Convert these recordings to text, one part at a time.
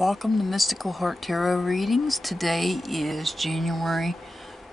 Welcome to Mystical Heart Tarot Readings. Today is January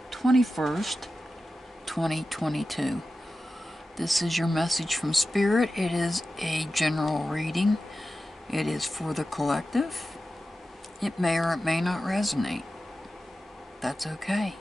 21st, 2022. This is your message from Spirit. It is a general reading. It is for the collective. It may or it may not resonate. That's okay.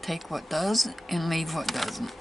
Take what does and leave what doesn't.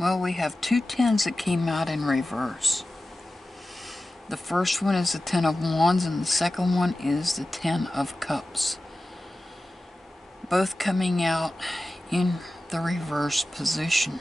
Well, we have two tens that came out in reverse. The first one is the Ten of Wands, and the second one is the Ten of Cups. Both coming out in the reverse position.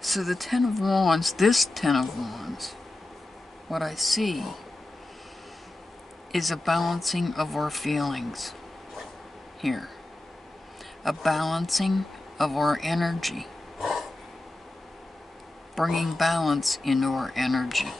So the Ten of Wands, this Ten of Wands, what I see is a balancing of our feelings here. A balancing of our energy. Bringing balance into our energy.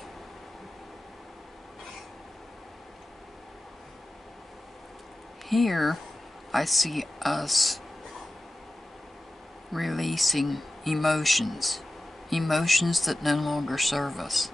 Here, I see us releasing emotions. Emotions that no longer serve us.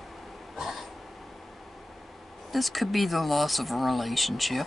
This could be the loss of a relationship.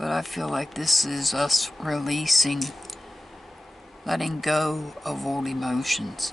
But I feel like this is us releasing, letting go of old emotions.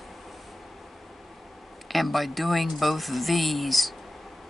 And by doing both of these,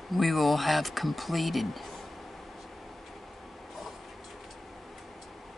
we will have completed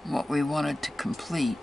what we wanted to complete.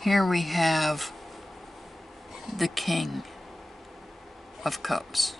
Here we have the King of Cups.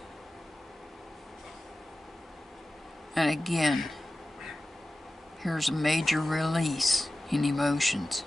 And again, here's a major release in emotions.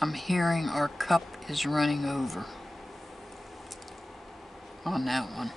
I'm hearing our cup is running over on that one.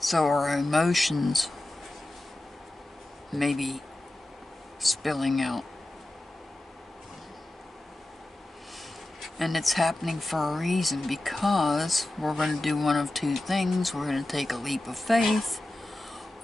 So our emotions may be spilling out. And it's happening for a reason because we're going to do one of two things. We're going to take a leap of faith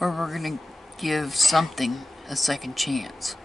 or we're going to give something a second chance.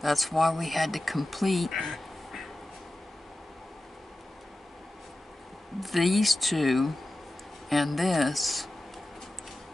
That's why we had to complete these two and this.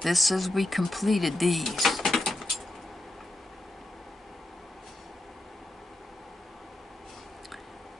This is we completed these.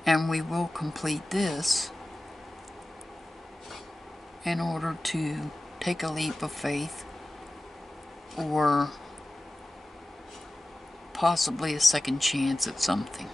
And we will complete this in order to take a leap of faith or possibly a second chance at something.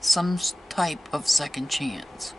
Some type of second chance.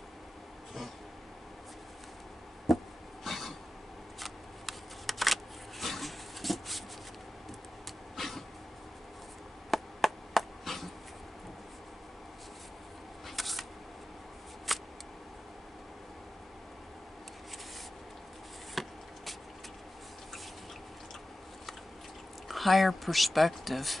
Higher perspective.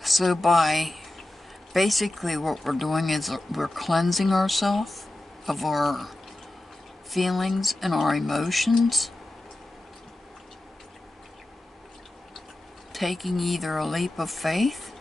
So by basically what we're doing is we're cleansing ourselves of our feelings and our emotions. Taking either a leap of faith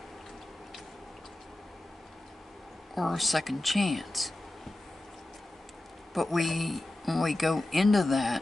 or a second chance. But we, when we go into that,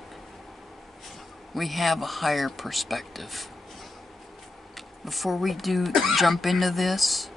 we have a higher perspective. Before we do jump into this,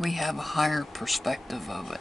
we have a higher perspective of it.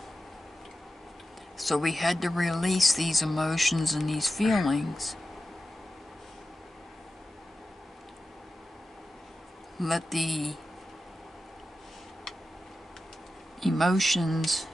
So we had to release these emotions and these feelings. Let the emotions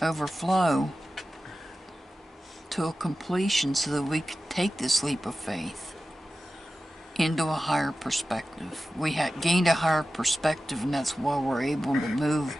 overflow to a completion so that we could take this leap of faith into a higher perspective. We had gained a higher perspective and that's why we're able to move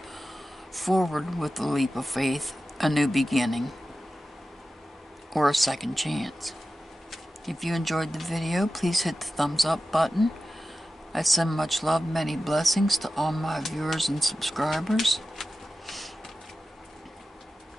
forward with the leap of faith, a new beginning, or a second chance. If you enjoyed the video, please hit the thumbs up button. I send much love, many blessings to all my viewers and subscribers.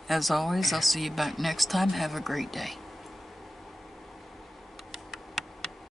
As always, I'll see you back next time. Have a great day.